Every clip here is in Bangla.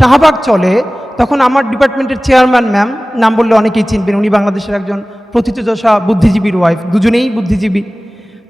শাহবাগ চলে, তখন আমার ডিপার্টমেন্টের চেয়ারম্যান ম্যাম নাম বললে অনেকেই চিনবেন। উনি বাংলাদেশের একজন প্রথিতযশা বুদ্ধিজীবীর ওয়াইফ দুজনেই বুদ্ধিজীবী।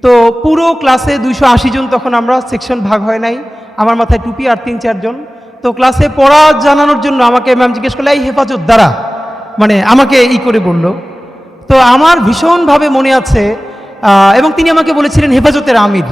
তো পুরো ক্লাসে দুইশো আশি জন তখন আমরা সেকশন ভাগ হয় নাই। আমার মাথায় টুপি আর তিন চারজন তো ক্লাসে পড়া জানানোর জন্য আমাকে ম্যাম জিজ্ঞেস করলে, এই হেফাজত দ্বারা? মানে আমাকে ই করে বলল। তো আমার ভীষণভাবে মনে আছে এবং তিনি আমাকে বলেছিলেন হেফাজতের আমির।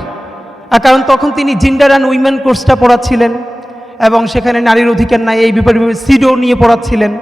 কারণ তখন তিনি জিন্ডার অ্যান্ড উইমেন কোর্সটা পড়াচ্ছিলেন। এবং সেখানে নারীর অধিকার নাই, এই ব্যাপারে সিডো নিয়ে পড়াচ্ছিলেন।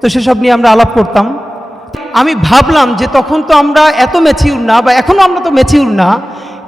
তো সেসব নিয়ে আমরা আলাপ করতাম। আমি ভাবলাম যে তখন তো আমরা এত ম্যাচিউর না বা এখনও আমরা তো ম্যাচিউর না,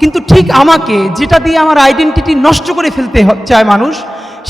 কিন্তু ঠিক আমাকে যেটা দিয়ে আমার আইডেন্টিটি নষ্ট করে ফেলতে চায় মানুষ,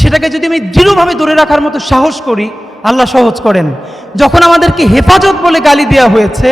সেটাকে যদি আমি দৃঢ়ভাবে ধরে রাখার মতো সাহস করি, আল্লাহ সহজ করেন। যখন আমাদেরকে হেফাজত বলে গালি দেওয়া হয়েছে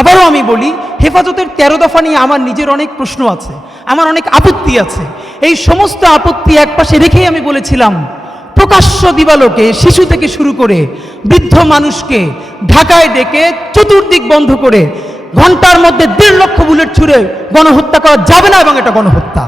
আবারও আমি বলি, হেফাজতের তেরো দফা নিয়ে আমার নিজের অনেক প্রশ্ন আছে, আমার অনেক আপত্তি আছে। এই সমস্ত আপত্তি একপাশে রেখেই আমি বলেছিলাম, প্রকাশ্য দিবালোকে, শিশু থেকে শুরু করে বৃদ্ধ মানুষকে ঢাকায় ডেকে চতুর্দিক বন্ধ করে ঘণ্টার মধ্যে দেড় লক্ষ বুলেট ছুড়ে গণহত্যা করা যাবে না এবং এটা গণহত্যা।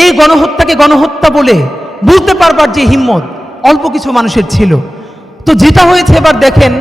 এই গণহত্যাকে গণহত্যা বলে বুঝতে পারবার যে হিম্মত অল্প কিছু মানুষের ছিল। তো যেটা হয়েছে এবার দেখেন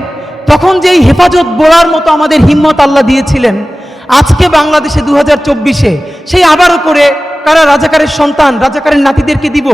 তখন যেই হেফাজত বলার মতো আমাদের হিম্মত আল্লাহ দিয়েছিলেন, আজকে বাংলাদেশে দু হাজার চব্বিশে, সেই আবারও করে কারা রাজাকারের সন্তান, রাজাকারের নাতিদেরকে দিব?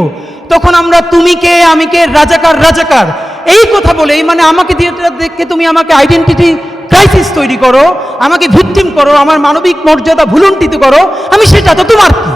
তখন আমরা তুমি কে, আমি কে, রাজাকার রাজাকার। এই কথা বলে মানে আমাকে দিয়ে দেখে তুমি আমাকে আইডেন্টিটি ক্রাইসিস তৈরি করো, আমাকে ভিকটিম করো, আমার মানবিক মর্যাদা ভুলুণ্ঠিত করো, আমি সেটা তো তোমার কি?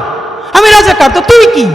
আমি রাজাকার, তো তুই কি?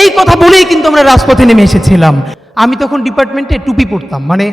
এই কথা বলেই কিন্তু আমরা রাজপথে নেমে এসেছিলাম। আমি তখন ডিপার্টমেন্টে টুপি পরতাম মানে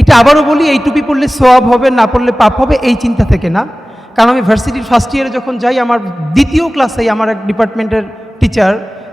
এটা আবারও বলি, এই টুপি পড়লে সোয়াব হবে, না পড়লে পাপ হবে, এই চিন্তা থেকে না। কারণ আমি ভার্সিটির ফার্স্ট ইয়ারে যখন যাই, আমার দ্বিতীয় ক্লাসেই আমার এক ডিপার্টমেন্টের টিচার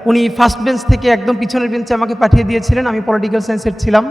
উনি ফার্স্ট বেঞ্চ থেকে একদম পিছনের বেঞ্চে আমাকে পাঠিয়ে দিয়েছিলেন। আমি পলিটিক্যাল সায়েন্সের ছিলাম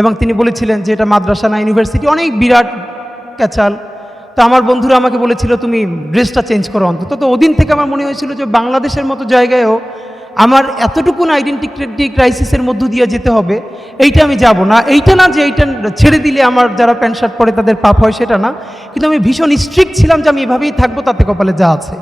এবং তিনি বলেছিলেন যে, এটা মাদ্রাসা না ইউনিভার্সিটি অনেক বিরাট ক্যাচাল তো আমার বন্ধুরা আমাকে বলেছিল, তুমি ড্রেসটা চেঞ্জ করো অন্তত। তো ওদিন থেকে আমার মনে হয়েছিল যে, বাংলাদেশের মতো জায়গায়ও আমার এতটুকুন আইডেন্টিটি ক্রাইসিসের মধ্য দিয়ে যেতে হবে, এইটা আমি যাব না। এইটা না যে এইটা ছেড়ে দিলে আমার যারা প্যান্ট শার্ট পরে তাদের পাপ হয়, সেটা না। কিন্তু আমি ভীষণ স্ট্রিক্ট ছিলাম যে আমি এভাবেই থাকব, তাতে কপালে যা আছে।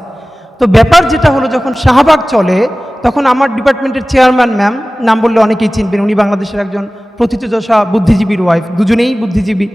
তো ব্যাপার যেটা হলো, যখন শাহবাগ চলে, তখন আমার ডিপার্টমেন্টের চেয়ারম্যান ম্যাম, নাম বললে অনেকেই চিনবেন, উনি বাংলাদেশের একজন প্রথিতযশা বুদ্ধিজীবীর ওয়াইফ দুজনেই বুদ্ধিজীবী।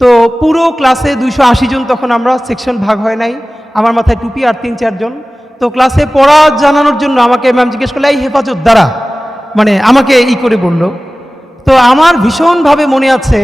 তো পুরো ক্লাসে দুইশো আশি জন তখন আমরা সেকশন ভাগ হয় নাই। আমার মাথায় টুপি আর তিন চারজন তো ক্লাসে পড়া জানানোর জন্য আমাকে ম্যাম জিজ্ঞেস করলে, এই হেফাজত দ্বারা? মানে আমাকে ই করে বলল। তো আমার ভীষণভাবে মনে আছে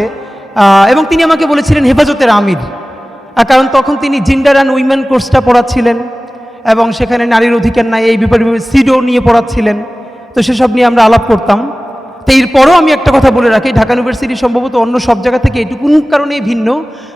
এবং তিনি আমাকে বলেছিলেন হেফাজতের আমির। কারণ তখন তিনি জিন্ডার অ্যান্ড উইমেন কোর্সটা পড়াচ্ছিলেন, এবং সেখানে নারীর অধিকার নাই, এই ব্যাপারে সিডো নিয়ে পড়াচ্ছিলেন। তো সেসব নিয়ে আমরা আলাপ করতাম। তো এরপরও আমি একটা কথা বলে রাখি, ঢাকা ইউনিভার্সিটি সম্ভবত অন্য সব জায়গা থেকে এটুকুন কারণেই ভিন্ন,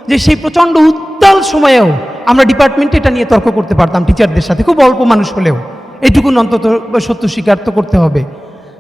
যে সেই প্রচণ্ড উত্তাল সময়েও আমরা ডিপার্টমেন্টে এটা নিয়ে তর্ক করতে পারতাম টিচারদের সাথে। খুব অল্প মানুষ হলেও। এটুকুন অন্তত সত্য স্বীকার তো করতে হবে।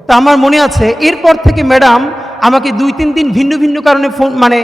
তা আমার মনে আছে, এরপর থেকে ম্যাডাম আমাকে দুই, তিন দিন ভিন্ন ভিন্ন কারণে ফোন মানে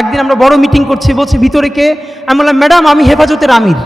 একদিন আমরা বড় মিটিং করছি, বলছে, ভিতরে কে? আমি বললাম ম্যাডাম আমি হেফাজতের আমির।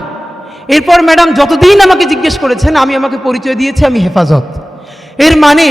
এরপর ম্যাডাম যতদিন আমাকে জিজ্ঞেস করেছেন, আমি আমাকে পরিচয় দিয়েছি, আমি হেফাজত। এর মানে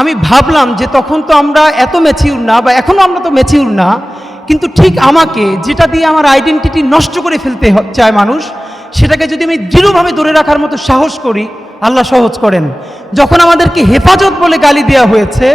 আমি ভাবলাম যে তখন তো আমরা এত ম্যাচিউর না, বা এখনও আমরা তো ম্যাচিউর না কিন্তু ঠিক আমাকে, যেটা দিয়ে আমার আইডেন্টিটি নষ্ট করে ফেলতে চায় মানুষ, সেটাকে যদি আমি দৃঢ়ভাবে ধরে রাখার মতো সাহস করি, আল্লাহ সহজ করেন। যখন আমাদেরকে হেফাজত বলে গালি দেওয়া হয়েছে,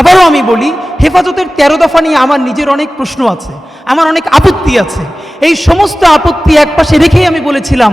আবারও আমি বলি, হেফাজতের তেরো দফা নিয়ে আমার নিজের অনেক প্রশ্ন আছে, আমার অনেক আপত্তি আছে। এই সমস্ত আপত্তি একপাশে রেখেই আমি বলেছিলাম,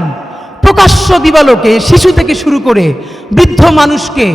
প্রকাশ্য দিবালোকে, শিশু থেকে শুরু করে বৃদ্ধ মানুষকে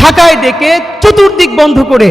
ঢাকায় ডেকে চতুর্দিক বন্ধ করে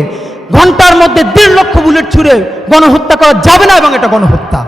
ঘণ্টার মধ্যে দেড় লক্ষ বুলেট ছুড়ে গণহত্যা করা যাবে না এবং এটা গণহত্যা।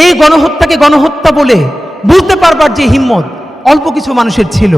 এই গণহত্যাকে গণহত্যা বলে বুঝতে পারবার যে হিম্মত অল্প কিছু মানুষের ছিল।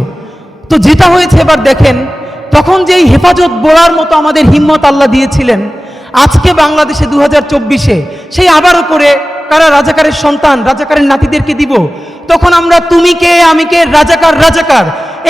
তো যেটা হয়েছে এবার দেখেন, তখন যেই হেফাজত বলার মতো আমাদের হিম্মত আল্লাহ দিয়েছিলেন, আজকে বাংলাদেশে দু হাজার চব্বিশে সেই আবারও করে কারা রাজাকারের সন্তান, রাজাকারের নাতিদেরকে দিব? তখন আমরা তুমি কে, আমি কে, রাজাকার রাজাকার,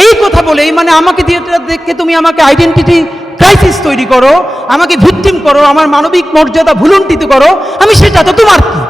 এই কথা বলে, এই মানে আমাকে দিয়ে দেখে তুমি আমাকে আইডেন্টিটি ক্রাইসিস তৈরি করো, আমাকে ভিকটিম করো, আমার মানবিক মর্যাদা ভুলুণ্ঠিত করো, আমি সেটা তো তোমার কি?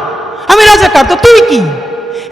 আমি রাজাকার, তো তুই কি?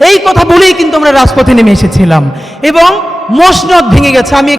এই কথা বলেই কিন্তু আমরা রাজপথে নেমে এসেছিলাম। এবং মসনদ ভেঙে গেছে, আমি